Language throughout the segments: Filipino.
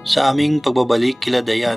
Sa aming pagbabalik kila Dayan,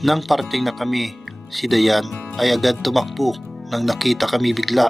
nang parating na kami, si Dayan ay agad tumakbo nang nakita kami bigla.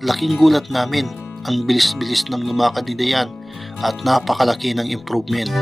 Laking gulat namin ang bilis-bilis ng lumakad ni Dayan at napakalaki ng improvement.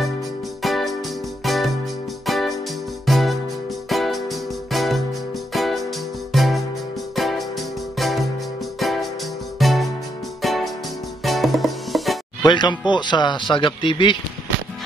Welcome po sa Sagap TV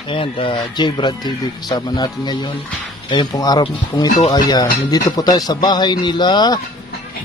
and uh, J Brad TV kasama natin ngayon. Ngayon pong araw pong ito ay uh, nandito po tayo sa bahay nila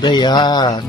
Dayan.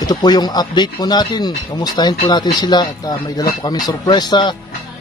Ito po yung update po natin. Kamustahin po natin sila at uh, may dala po kami sorpresa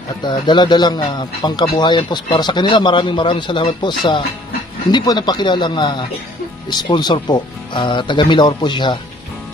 at uh, dala-dalang uh, pangkabuhayan po para sa kanila. Maraming maraming salamat po sa hindi po napakilalang uh, sponsor po. Uh, taga Milor po siya.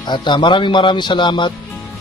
At uh, maraming maraming salamat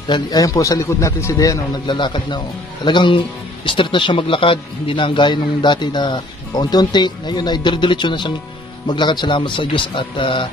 dahil ayan po sa likod natin si Dayan, oh, naglalakad na. Oh. Talagang straight na siya maglakad. Hindi na ang gaya nung dati na paunti-unti. Ngayon ay dire-diretso na siyang maglakad. Salamat sa Diyos at uh,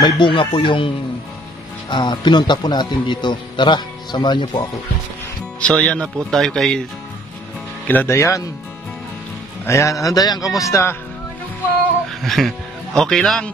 may bunga po yung uh, pinunta po natin dito. Tara, samahan niyo po ako. So yan na po tayo kay kila Dayan. Ayan, ano Dayan, kamusta? okay lang?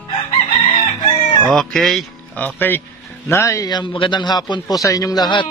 Okay, okay. Nay, magandang hapon po sa inyong lahat.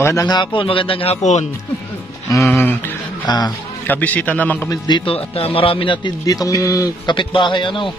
Magandang hapon, magandang hapon. Mm, ah, kabisita naman kami dito at uh, marami natin ditong kapitbahay ano.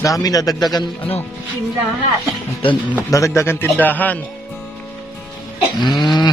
Dami nadagdagan ano. Tindahan. Nadagdagan tindahan. Mm.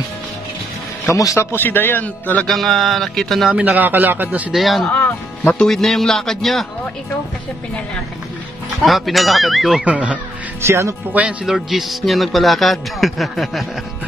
Kamusta po si Dayan? Talagang uh, nakita namin nakakalakad na si Dayan. Oo. Matuwid na yung lakad niya. Oo, ikaw kasi pinalakad mo. Ah, pinalakad ko. si ano po kaya? Si Lord Jesus niya nagpalakad.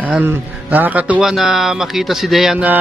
Yan. Nakakatuwa na makita si Dayan na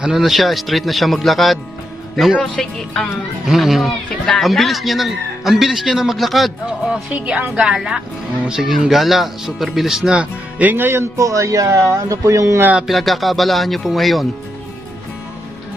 ano na siya, straight na siya maglakad. Pero sige, ang, Mm-mm. ano, si gala. ang bilis niya ng ang bilis niya na maglakad. Oo, sige, ang gala. Oh, sige gala, super bilis na. Eh ngayon po ay ah, ano po yung ah, pinagkakaabalahan niyo po ngayon?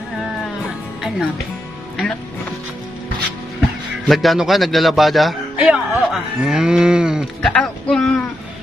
Ah, ano? Ano? Nagdano ka, naglalabada? Ayun, oo. ah. Hmm, Ka- ah, kung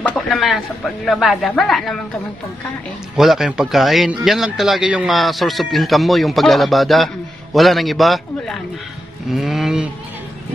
bako naman sa paglabada, wala naman kaming pagkain. wala kayong pagkain. Yan lang talaga yung ah, source of income mo, yung paglalabada. Mm-mm. Wala nang iba? Wala na. Hmm.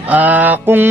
Ah, kung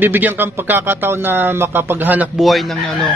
bibigyan kang pagkakataon na makapaghanap buhay ng ano,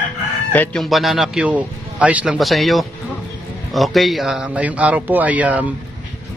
kahit yung banana Q, ayos lang ba sa iyo? Okay, ah, ngayong araw po ay um,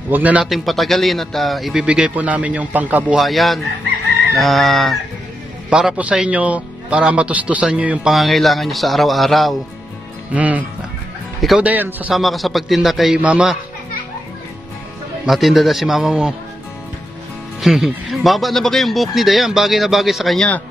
wag na nating patagalin at ah, ibibigay po namin yung pangkabuhayan na para po sa inyo, para matustusan nyo yung pangangailangan nyo sa araw-araw. Hmm. Ikaw, Dayan, sasama ka sa pagtinda kay mama. Matinda na si mama mo. Maba na ba kayong buhok ni Dayan? Bagay na bagay sa kanya.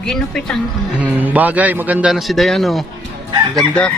Ginupitan ko na. Hmm, bagay, maganda na si Dayan, oh. Ang ganda.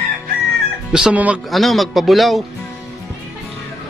Gusto mo mag, ano, magpabulaw?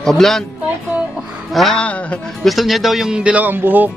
Pablan? Ah, gusto niya daw yung dilaw ang buhok.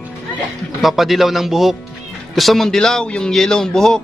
Papadilaw ng buhok. Gusto mong dilaw, yung yellow ang buhok.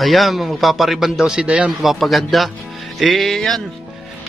Ayan, magpapariban daw si Dayan, magpapaganda. Eh, yan.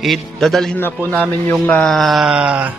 Eh, dadalhin na po namin yung ah,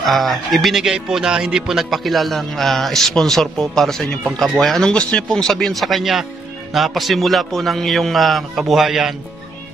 ah, ibinigay po na hindi po nagpakilalang ah, sponsor po para sa inyong pangkabuhayan. Anong gusto niyo pong sabihin sa kanya na pasimula po ng iyong ah, kabuhayan?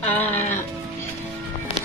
Ah,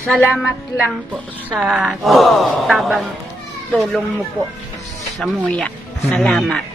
salamat lang po sa tabang tulong mo po sa muya. Salamat.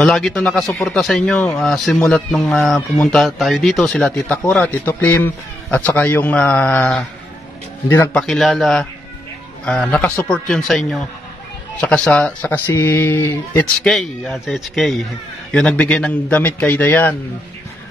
Palagi ito nakasuporta sa inyo ah, simulat nung ah, pumunta tayo dito sila Tita Cora, Tito Clim at saka yung ah, hindi nagpakilala ah, nakasupport yun sa inyo saka sa saka si HK si HK yung nagbigay ng damit kay Dayan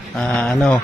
Ah, ano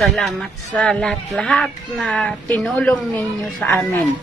Salamat sa lahat-lahat na tinulong ninyo sa amin.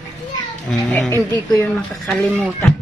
mm, Eh, hindi ko yun makakalimutan.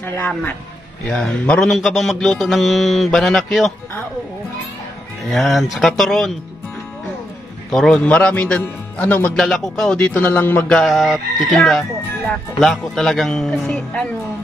Salamat. Yan marunong ka bang magluto ng banana kyo Ah, oo. Ayan, saka toron. Toron, maraming dan, ano, maglalako ka o dito na lang magtitinda? Lako, lako. Lako talagang, Kasi ano,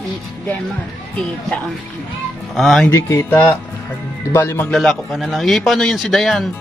hindi makita ang ano. ah, hindi kita. Di bali maglalako ka na lang. Eh, paano yun si Dayan?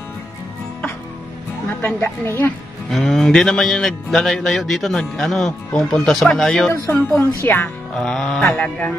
Matanda na yan. Mm, Hindi naman yung naglalayo-layo dito, nag, ano, pumupunta sa Pag malayo. sinusumpong siya, Ah, talagang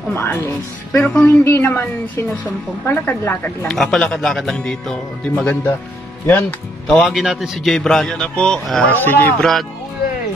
umaalis. Pero kung hindi naman sinusumpong, palakad-lakad lang. ah palakad-lakad lang dito. Di maganda. Yan, tawagin natin si J. Brad. Yan na po, ah, si J. Brad. Buhay.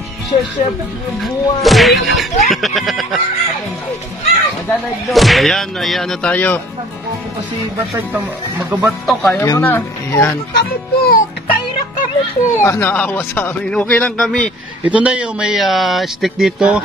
Madanay do. Ayan, ayan na tayo. Ako pa si Batay, magabat to, kaya mo na. ayan. Kamo po! Kailan kamo po! Ah, naawa sa amin. Okay lang kami. Ito na yung may ah, stick dito.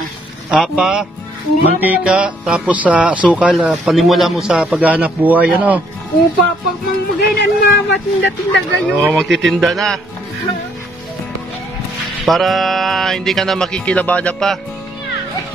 Apa, mantika, tapos sa asukal, ah, panimula mo sa paghahanap buhay. Ano? Upa, pag mamagay na mga tinda-tinda kayo. Oo, magtitinda na. Para hindi ka na makikilabada pa.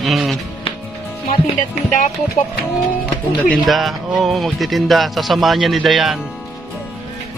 Mm. Matinda-tinda po pa po. Magtitinda. Oo, magtitinda. Sasamahan niya ni Dayan.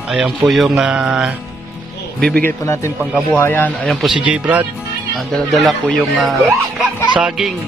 Ayan po yung ah, bibigay po natin pangkabuhayan. Ayan po si J. Brad. Ah, dala-dala po yung ah, saging.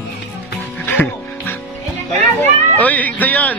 Oy, Dayan!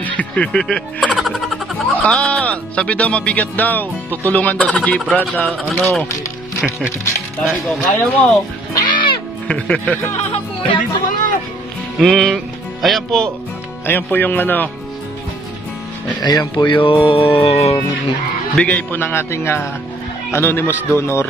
ah, sabi daw mabigat daw. Tutulungan daw si J. Brad na ano. Sabi ko, kaya mo. Eh, dito ka na. Mm, ayan po. Ayan po yung ano. ay- Ayan po yung bigay po ng ating ah, anonymous donor.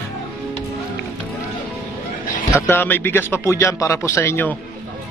At ah, may bigas pa po dyan para po sa inyo.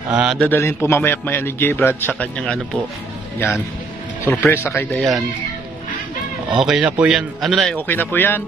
Ah, dadalhin po mamaya maya ni J. Brad sa kanyang ano po. Yan. Surprise sa kay Dayan. Okay na po yan. Ano na, okay na po yan?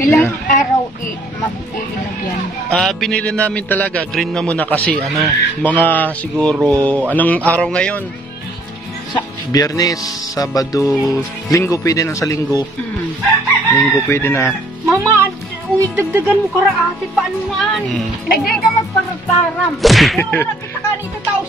Ilang araw i mag-iinog yan? Ah, binili namin talaga green na muna kasi ano, mga siguro anong araw ngayon? Sa, Biyernes, Sabado, Linggo pwede na sa Linggo. hmm. Linggo pwede na. Mama, uy, dagdagan mo karaati, paano maan? Mm. Ay, di ka magparataram. Puro na kita ka nito tao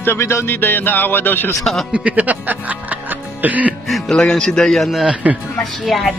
Sabi daw ni Dayan, naawa daw siya sa amin. Talagang si Dayan na Masyado.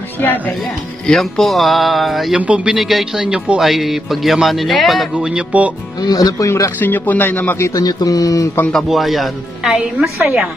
Masyado yan. yan po, ah, yung pong binigay sa inyo po ay pagyamanin Eh. palaguin nyo po. Ano po yung reaction nyo po, Nay, na makita nyo itong pangkabuhayan? Ay, masaya.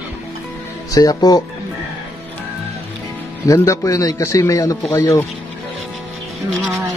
Saya po. Ganda po yun, Nay, kasi may ano po kayo. May,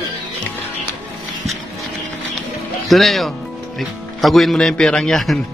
Ito na yun. Ay, taguin mo na yung perang yan.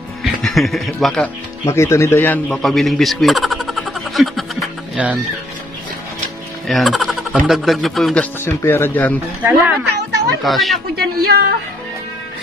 Baka makita ni Dayan, mapabiling biskwit. Yan. Yan. Pandagdag niyo po yung gastos yung pera dyan. salamat. Yung cash. ako dyan, iya.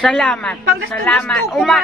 Salamat. Salamat. Uma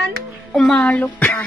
umalok ka.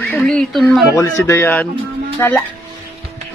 Makuliton man. Makulit si Dayan. Sala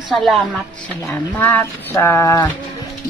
salamat, salamat sa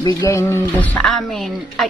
bigay niyo sa amin. Ay,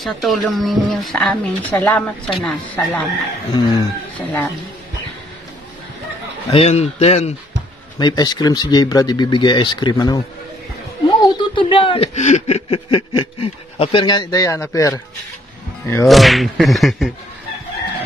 sa tulong ninyo sa amin. Salamat sana. Salamat. Hmm. Salamat. Ayun, Dayan. May ice cream si J. Brad, ibibigay ice cream, ano? Muuto to dad. Aper nga, Dayan, aper. Ayun.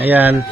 Ayan.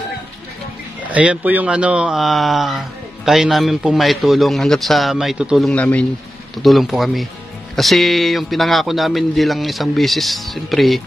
Ayan po yung ano, ah, kaya namin po maitulong. Hanggat sa maitutulong namin, tutulong po kami. Kasi yung pinangako namin hindi lang isang beses, siyempre,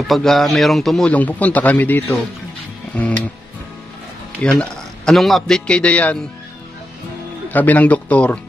kapag ah, mayroong tumulong, pupunta kami dito. Mm. Yan. Anong update kay Dayan? Sabi ng doktor.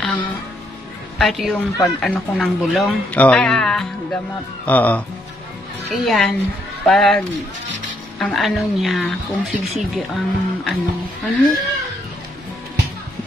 Ang at yung pag ano ko ng bulong. Oo, ah, gamot. Oo. Iyan, pag ang ano niya, kung sigsigi ang ano, ano,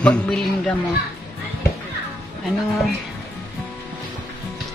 pagbiling gamot. Ano,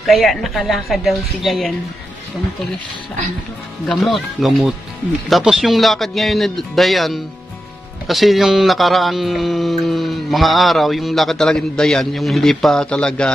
kaya nakalakad daw si Dayan tungkol sa ano to, gamot. gamot. Tapos yung lakad ngayon ni Dayan, kasi yung nakaraang mga araw, yung lakad talaga ni Dayan, yung hindi pa talaga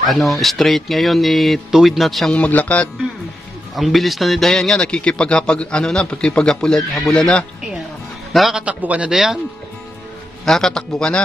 ano, straight ngayon, eh, tuwid na siyang maglakad. Mm. Ang bilis na ni Dayan nga, nakikipaghapag, ano na, nakikipaghabulan habula na. Ayaw. Nakakatakbo ka na, Dayan? Nakakatakbo ka na?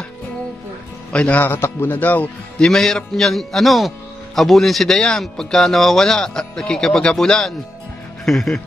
Ay, nakakatakbo na daw. Di mahirap niyan, ano, habulin si Dayan pagka nawawala at nakikipaghabulan.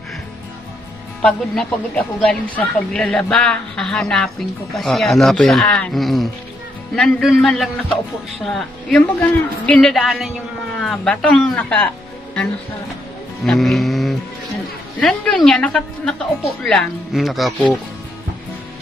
Pagod na pagod ako galing sa paglalaba. Hahanapin ko pa siya Ah, hanapin. kung saan. Mm-mm. Nandun man lang nakaupo sa... Yung bagang dinadaanan yung mga batong naka... Ano sa tabi. Mm, Nandun niya, naka, nakaupo lang. mm, nakapo.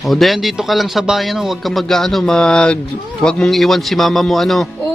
O, then dito ka lang sa bayan, no? Huwag kang mag, ano, mag, huwag mong iwan si mama mo, ano. Opo,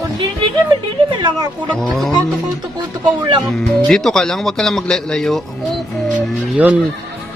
o di, di naman, di naman lang ako. Nagtutukaw-tukaw-tukaw lang po. Mm, dito ka lang, wag ka lang maglayo. Opo. Mm, yun,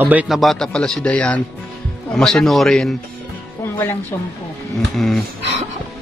mabait na bata pala si Dayan. Kung Masunurin. Kung walang sumpo. Mm-mm.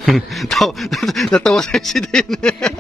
Taw- Natawa sa'yo si Dayan.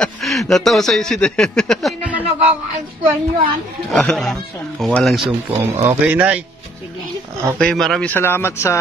Natawa sa'yo si Dayan. Hindi naman nakaka-explain yan. Walang. Walang sumpong. Okay, Nay. Sige. Okay, maraming salamat sa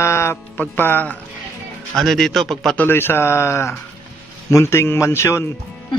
pagpa ano dito, pagpatuloy sa munting mansyon.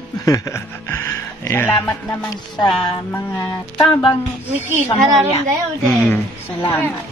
Salamat naman sa mga tabang Wiki, Sa hararam mulya. dayo. Mm. Salamat.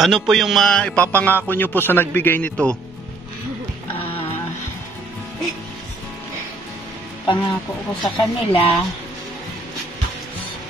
Ano po yung maipapangako nyo po sa nagbigay nito? Ah, pangako ko sa kanila,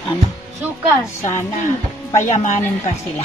ano, Suka. sana payamanin pa sila.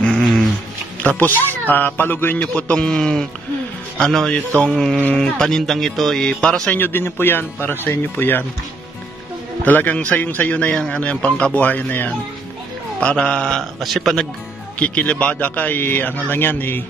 Mm. Tapos ah, paluguin nyo po tong ano itong panindang ito eh, para sa inyo din po yan, para sa inyo po yan. Talagang sayong sayo na yan, ano yung pangkabuhayan na yan. Para kasi pa nagkikilibada ka eh, ano lang yan eh,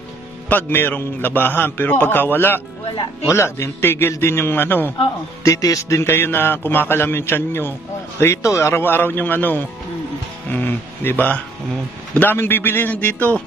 pag merong labahan, pero Oo. pagka wala, Wala. wala din, tigil din yung ano, Oo. titiis din kayo na kumakalam yung tiyan nyo. Oo. Eh, ito, araw-araw yung ano, Mm. mm, di ba? Um, madaming bibili dito.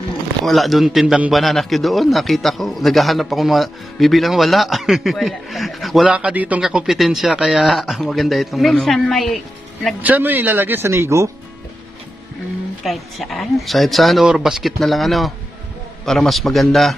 Mm. Wala doon tindang banana ko doon. Nakita ko. Naghahanap ako mga bibilang wala. Wala wala ka ditong kakompetensya kaya maganda itong ano. Minsan may nag Saan mo ilalagay? Sa nigo? mm, kahit saan. Side saan or basket na lang ano? Para mas maganda.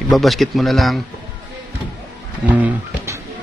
Ibabasket mo na lang. Mm.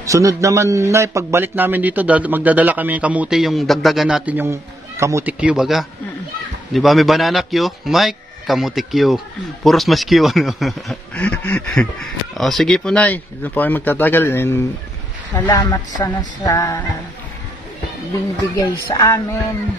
Sunod naman na pagbalik namin dito, dad- magdadala kami ng kamuti, yung dagdagan natin yung kamuti Q baga. Mm. Di ba may banana Q? Mike, kamuti Q. Puros mas Q. Ano? o, sige po, Nay. Dito po kayo magtatagal. And, Salamat sana sa binibigay sa amin.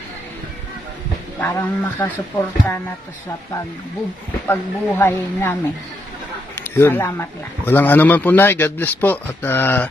Parang makasuporta na to sa pagbu- pagbuhay namin. yun. Salamat lang. Walang ano man po, Nay. God bless po. At uh,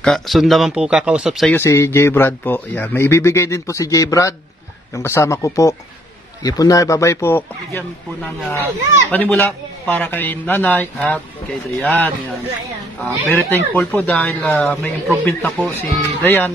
ka, sundaman po kakausap sa iyo si J. Brad po. Yan. May ibibigay din po si J. Brad. Yung kasama ko po. Sige po, Nay. Bye-bye po. Bigyan po ng uh, panimula para kay Nanay at kay Dayan. Yan. Ah, very thankful po dahil ah, may improvement na po si Dayan.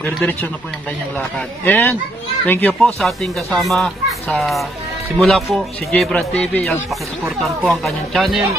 Dire-diretso na po yung kanyang lakad. And thank you po sa ating kasama sa simula po si J. Brad TV. Yan, pakisuportan po ang kanyang channel.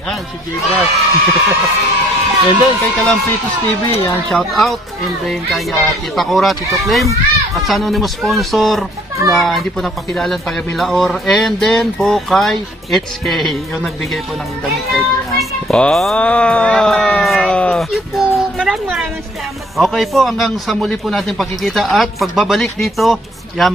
Yan, si J. And then kay Kalampitos TV, yan, shout out. And then kay ah, Tita Cora, Tito Claim. At sa anonymous sponsor na hindi po napakilala, taga Milaor. And then po kay HK, yung nagbigay po ng damit kay yan. Wow! Thank you po. Maraming maraming salamat. Okay po, hanggang sa muli po natin pagkikita at pagbabalik dito. Yan,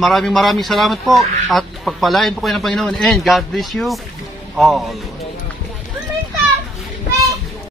maraming maraming salamat po at pagpalain po kayo ng Panginoon and God bless you all.